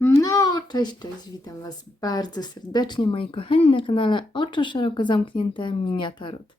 No, cześć, cześć, witam Was bardzo serdecznie, moi kochani, na kanale Oczy Szeroko Zamknięte Minia Tarot.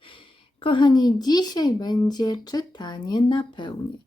Kochani, dzisiaj będzie czytanie na pełnię.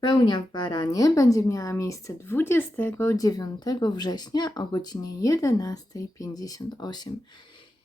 Pełnia w Baranie będzie miała miejsce 29 września o godzinie 11.58.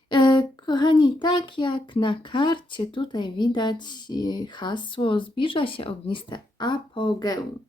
E, Kochani, tak jak na karcie tutaj widać e, hasło zbliża się ogniste apogeum.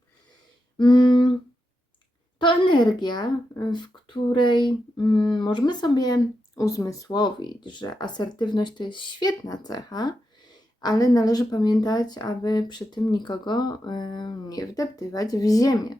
Mm, to energia, w której mm, możemy sobie uzmysłowić, że asertywność to jest świetna cecha, ale należy pamiętać, aby przy tym nikogo y, nie wdeptywać w ziemię.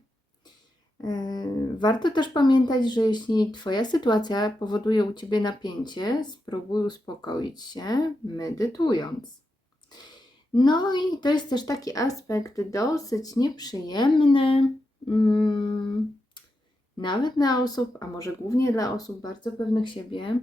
Y, Warto też pamiętać, że jeśli Twoja sytuacja powoduje u Ciebie napięcie, spróbuj uspokoić się, medytując. No i to jest też taki aspekt dosyć nieprzyjemny. Mm, nawet dla osób, a może głównie dla osób bardzo pewnych siebie,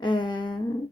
e,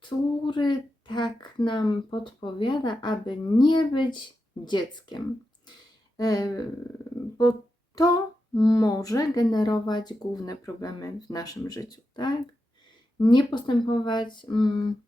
który tak nam podpowiada, aby nie być dzieckiem. E, bo to może generować główne problemy w naszym życiu, tak? Nie postępować mm,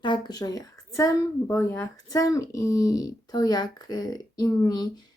tak, że ja chcę, bo ja chcę i to jak y, inni e,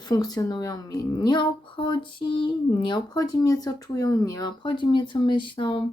funkcjonują mnie nie obchodzi, nie obchodzi mnie co czują, nie obchodzi mnie co myślą,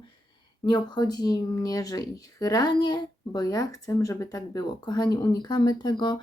nie obchodzi mnie, że ich ranię, bo ja chcę, żeby tak było. Kochani, unikamy tego.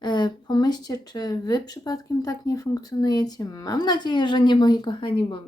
E, Pomyślcie, czy wy przypadkiem tak nie funkcjonujecie. Mam nadzieję, że nie, moi kochani, bo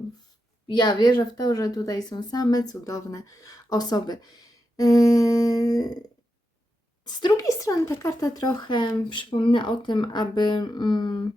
ja wierzę w to, że tutaj są same cudowne osoby. Yy, Z drugiej strony ta karta trochę przypomina o tym, aby mm,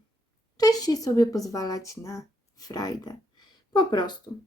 częściej sobie pozwalać na frajdę. Po prostu.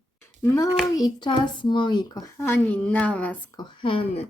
No i czas, moi kochani, na Was, kochane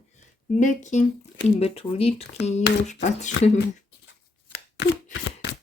byki i byczuliczki. Już patrzymy.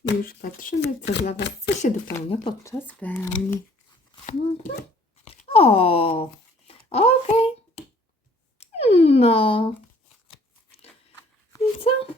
Już patrzymy, co dla Was, co się dopełnia podczas pełni. Mhm. O, okej. No. Co?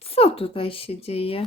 Co tutaj się dzieje?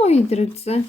Moi drodzy.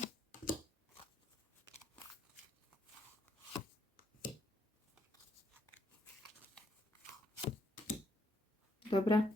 Dobra.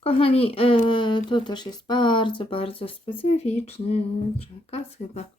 Kochani, e, to też jest bardzo, bardzo specyficzny przekaz chyba.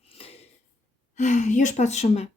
Ech, Już patrzymy.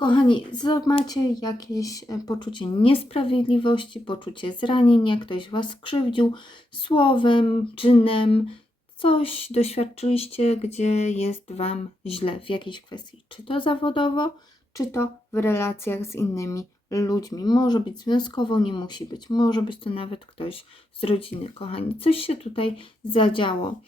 Kochani, macie jakieś e, poczucie niesprawiedliwości, poczucie zranienia, ktoś Was skrzywdził słowem, czynem, coś doświadczyliście, gdzie jest Wam źle w jakiejś kwestii, czy to zawodowo, czy to w relacjach z innymi ludźmi. Może być związkowo, nie musi być, może być to nawet ktoś z rodziny, kochani. Coś się tutaj zadziało.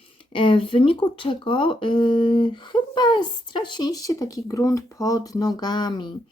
E, W wyniku czego y, chyba straciliście taki grunt pod nogami.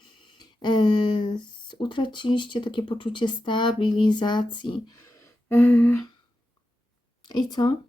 S- utraciliście takie poczucie stabilizacji. Y, I co?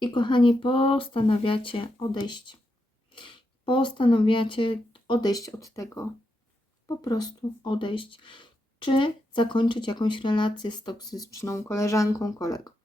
I kochani, postanawiacie odejść. Postanawiacie odejść od tego. Po prostu odejść. Czy zakończyć jakąś relację z toksyczną koleżanką, kolegą.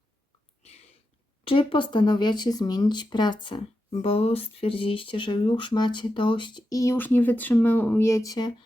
Czy postanawiacie zmienić pracę, bo stwierdziliście, że już macie dość i już nie wytrzymujecie?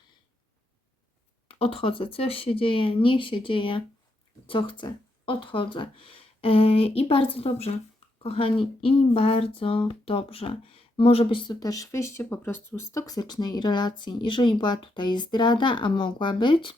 Odchodzę. Coś się dzieje, niech się dzieje, co chcę. Odchodzę. E, I bardzo dobrze, kochani, i bardzo dobrze. Może być to też wyjście po prostu z toksycznej relacji. Jeżeli była tutaj zdrada, a mogła być,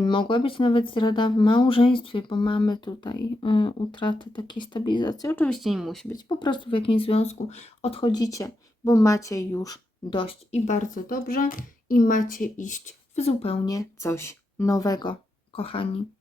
Mogła być nawet zdrada w małżeństwie, bo mamy tutaj y, utratę takiej stabilizacji. Oczywiście nie musi być, po prostu w jakimś związku odchodzicie, bo macie już dość i bardzo dobrze, i macie iść w zupełnie coś nowego, kochani.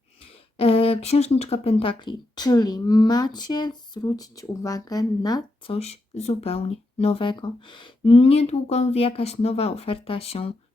E, Księżniczka Pentakli, czyli macie zwrócić uwagę na coś zupełnie nowego. Niedługo jakaś nowa oferta się pojawi,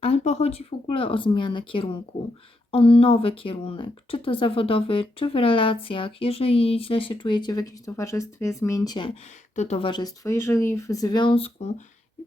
albo chodzi w ogóle o zmianę kierunku, o nowy kierunek, czy to zawodowy, czy w relacjach. Jeżeli źle się czujecie w jakimś towarzystwie, zmieńcie to towarzystwo. Jeżeli w związku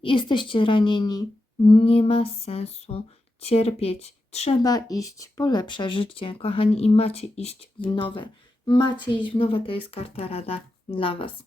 jesteście ranieni, nie ma sensu cierpieć. Trzeba iść po lepsze życie, kochani, i macie iść w nowe. Macie iść w nowe, to jest karta rada dla Was.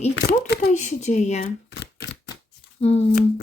I co tutaj się dzieje? Mm.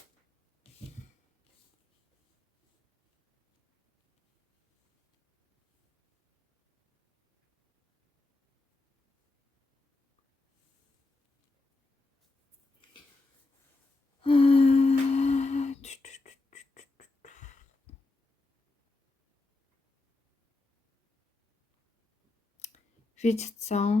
Wiecie co?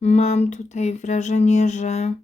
Mam tutaj wrażenie, że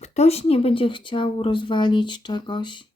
ktoś nie będzie chciał rozwalić czegoś.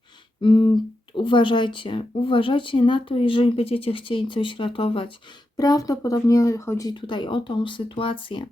Mm, Uważajcie, uważajcie na to, jeżeli będziecie chcieli coś ratować. Prawdopodobnie chodzi tutaj o tą sytuację.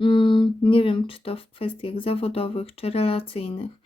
Mm, Nie wiem, czy to w kwestiach zawodowych, czy relacyjnych.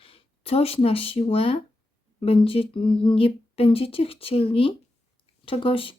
Coś na siłę będzie, nie będziecie chcieli czegoś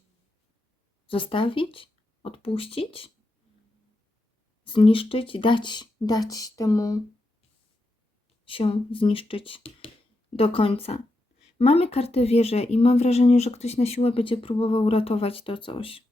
zostawić, odpuścić, zniszczyć, dać, dać temu się zniszczyć do końca. Mamy kartę wieży i mam wrażenie, że ktoś na siłę będzie próbował ratować to coś.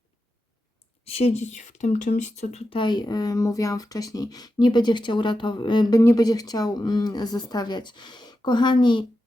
Siedzieć w tym czymś, co tutaj y, mówiłam wcześniej. Nie będzie chciał ratować, nie będzie chciał mm, zostawiać. Kochani,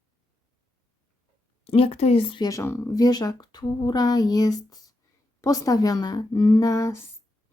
jak to jest z wieżą? Wieża, która jest postawiona na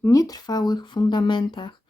nietrwałych fundamentach.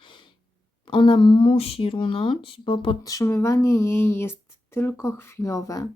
Ona musi runąć, bo podtrzymywanie jej jest tylko chwilowe.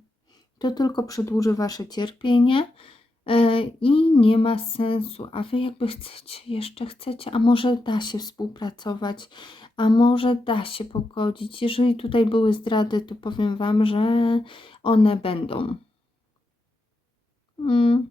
To tylko przedłuży wasze cierpienie i nie ma sensu. A wy jakby chcecie, jeszcze chcecie, a może da się współpracować, a może da się pogodzić. Jeżeli tutaj były zdrady, to powiem wam, że one będą. Mm.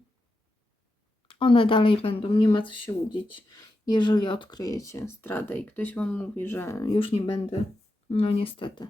One dalej będą, nie ma co się łudzić. Jeżeli odkryjecie zdradę i ktoś wam mówi, że już nie będę, no niestety.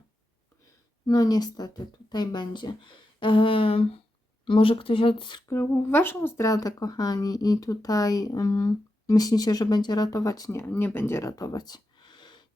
No niestety, tutaj będzie. Em, może ktoś odkrył waszą zdradę, kochani, i tutaj em, myślicie, że będzie ratować? Nie, nie będzie ratować.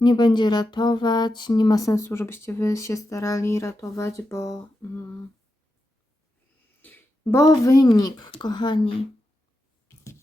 Nie będzie ratować, nie ma sensu, żebyście wy się starali ratować, bo, mm, bo wynik, kochani,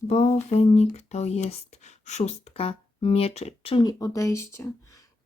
bo wynik to jest szóstka mieczy, czyli odejście,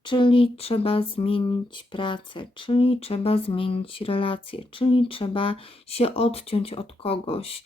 czyli trzeba zmienić pracę, czyli trzeba zmienić relacje, czyli trzeba się odciąć od kogoś.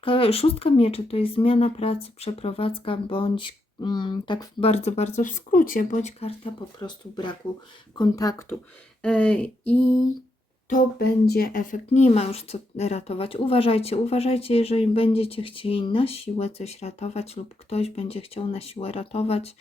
Ka- Szóstka mieczy to jest zmiana pracy, przeprowadzka bądź mm, tak bardzo, bardzo w skrócie, bądź karta po prostu braku kontaktu. Yy, I to będzie efekt. Nie ma już co ratować. Uważajcie, uważajcie, jeżeli będziecie chcieli na siłę coś ratować lub ktoś będzie chciał na siłę ratować.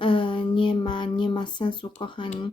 E, Nie ma, nie ma sensu, kochani.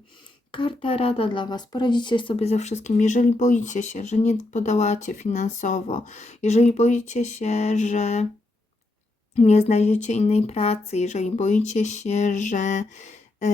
Karta rada dla Was. Poradzicie sobie ze wszystkim. Jeżeli boicie się, że nie podałacie finansowo, jeżeli boicie się, że nie znajdziecie innej pracy, jeżeli boicie się, że e,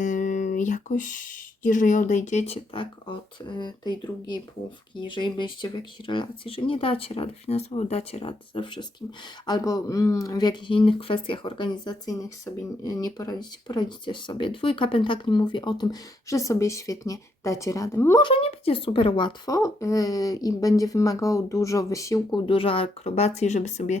jakoś, jeżeli odejdziecie tak od e, tej drugiej połówki, jeżeli byliście w jakiejś relacji, że nie dacie rady finansowo, dacie radę ze wszystkim, albo mm, w jakichś innych kwestiach organizacyjnych sobie nie poradzicie, poradzicie sobie. Dwójka pentakli mówi o tym, że sobie świetnie dacie radę. Może nie będzie super łatwo yy, i będzie wymagało dużo wysiłku, dużo akrobacji, żeby sobie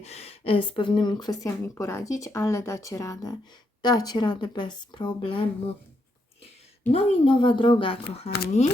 yy, z pewnymi kwestiami poradzić, ale dacie radę. Dacie radę bez problemu. No i nowa droga, kochani.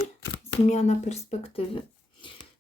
Zmiana perspektywy.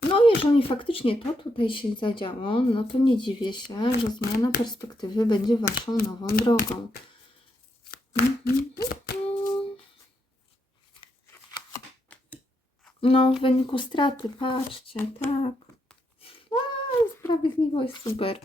No, jeżeli faktycznie to tutaj się zadziało, no to nie dziwię się, że zmiana perspektywy będzie Waszą nową drogą. Mhm. No, w wyniku straty, patrzcie, tak. A, sprawiedliwość, super.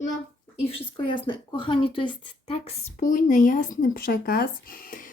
No i wszystko jasne. Kochani, to jest tak spójny, jasny przekaz.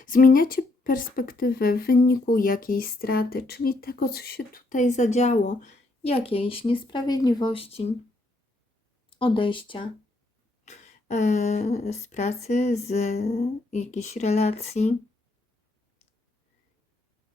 Zmieniacie perspektywę w wyniku jakiejś straty, czyli tego, co się tutaj zadziało, jakiejś niesprawiedliwości, odejścia e, z pracy, z jakiejś relacji.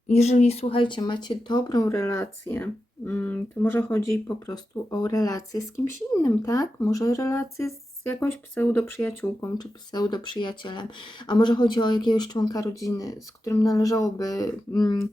jeżeli słuchajcie, macie dobrą relację, mm, to może chodzi po prostu o relację z kimś innym, tak? Może relację z jakąś pseudo-przyjaciółką czy pseudo-przyjacielem, a może chodzi o jakiegoś członka rodziny, z którym należałoby mm,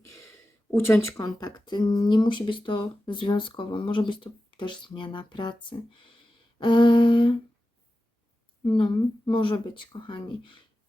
uciąć kontakt. Nie musi być to związkowo, może być to też zmiana pracy. Eee, no, może być, kochani.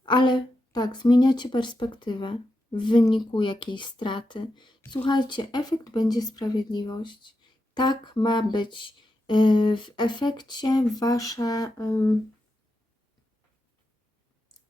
Ale tak, zmieniacie perspektywę w wyniku jakiejś straty. Słuchajcie, efekt będzie sprawiedliwość. Tak ma być. Yy, W efekcie wasza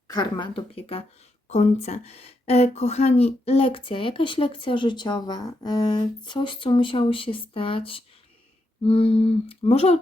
karma dobiega końca. E, Kochani, lekcja, jakaś lekcja życiowa, e, coś, co musiało się stać. Mm, Może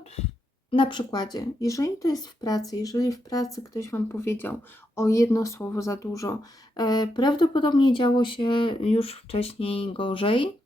na przykładzie, jeżeli to jest w pracy, jeżeli w pracy ktoś Wam powiedział o jedno słowo za dużo, e, prawdopodobnie działo się już wcześniej gorzej,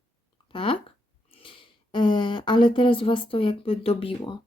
tak? E, Ale teraz Was to jakby dobiło.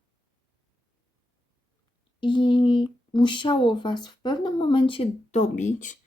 I musiało Was w pewnym momencie dobić,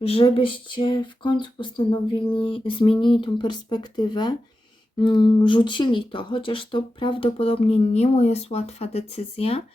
żebyście w końcu postanowili, zmienili tą perspektywę, mm, rzucili to, chociaż to prawdopodobnie nie jest łatwa decyzja,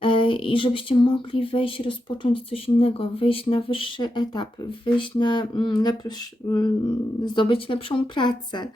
e, i żebyście mogli wejść, rozpocząć coś innego, wejść na wyższy etap, wyjść na mm, lepszy, mm, zdobyć lepszą pracę,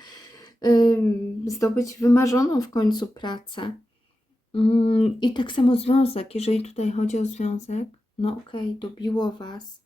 zdobyć wymarzoną w końcu pracę. Mm, I tak samo związek, jeżeli tutaj chodzi o związek, no okej, dobiło Was,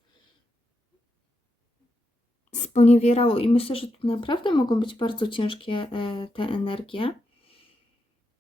sponiewierało i myślę, że tu naprawdę mogą być bardzo ciężkie e, te energie,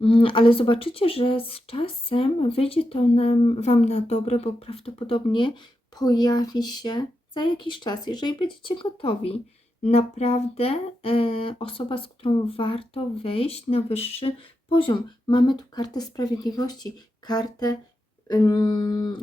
Mm, ale zobaczycie, że z czasem wyjdzie to nam, Wam na dobre, bo prawdopodobnie pojawi się za jakiś czas, jeżeli będziecie gotowi, naprawdę e, osoba, z którą warto wejść na wyższy poziom. Mamy tu kartę sprawiedliwości, kartę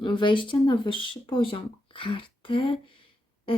wejścia na wyższy poziom, kartę e,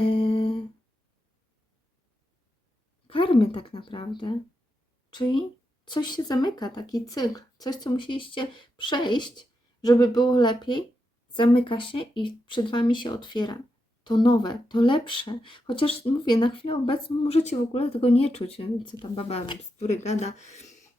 karmy tak naprawdę. Czyli coś się zamyka, taki cykl, coś, co musieliście przejść, żeby było lepiej, zamyka się i przed Wami się otwiera. To nowe, to lepsze. Chociaż mówię, na chwilę obecną możecie w ogóle tego nie czuć. Co ta baba bzdury gada.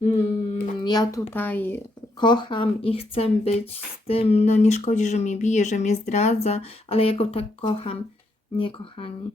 Mm, ja tutaj kocham i chcę być z tym, no nie szkodzi, że mnie bije, że mnie zdradza, ale ja go tak kocham. Nie, kochani.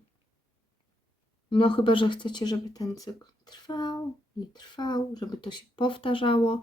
No chyba, że chcecie, żeby ten cykl trwał i trwał, żeby to się powtarzało.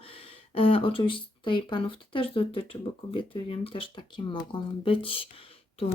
E, oczywiście tutaj panów to też dotyczy, bo kobiety, wiem, też takie mogą być. Tu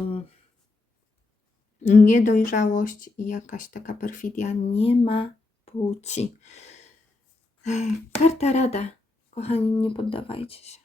niedojrzałość i jakaś taka perfidia nie ma płci. Karta rada. Kochani, nie poddawajcie się.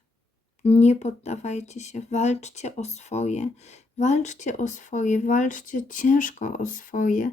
Nie poddawajcie się, walczcie o swoje, walczcie o swoje, walczcie ciężko o swoje.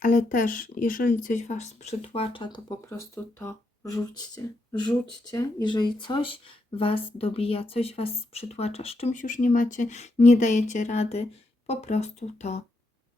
Ale też, jeżeli coś Was przytłacza, to po prostu to rzućcie. Rzućcie, jeżeli coś Was dobija, coś Was przytłacza, z czymś już nie macie, nie dajecie rady, po prostu to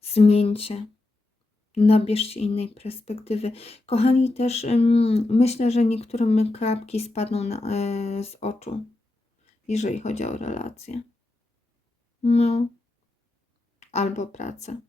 zmieńcie. Nabierzcie innej perspektywy. Kochani, też myślę, że niektórym klapki spadną na, y, z oczu, jeżeli chodzi o relacje. No, albo pracę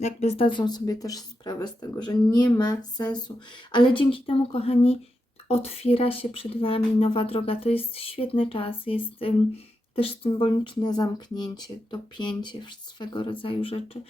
jakby zdadzą sobie też sprawę z tego, że nie ma sensu. Ale dzięki temu, kochani, otwiera się przed Wami nowa droga. To jest świetny czas, jest ym, też symboliczne zamknięcie, dopięcie swego rodzaju rzeczy.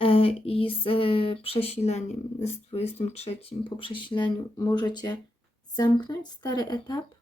E, I z e, przesileniem, z 23 po przesileniu możecie zamknąć stary etap,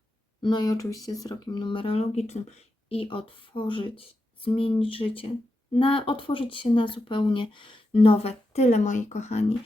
no i oczywiście z rokiem numerologicznym i otworzyć, zmienić życie, na, otworzyć się na zupełnie nowe. Tyle, moi kochani.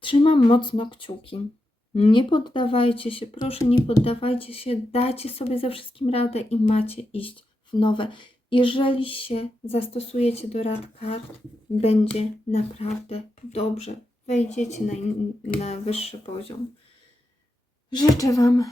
Trzymam mocno kciuki. Nie poddawajcie się, proszę, nie poddawajcie się, dajcie sobie ze wszystkim radę i macie iść w nowe. Jeżeli się zastosujecie do rad kart, będzie naprawdę dobrze. Wejdziecie na, na wyższy poziom. Życzę Wam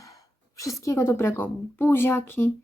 wszystkiego dobrego. Buziaki.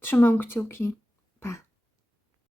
Trzymam kciuki.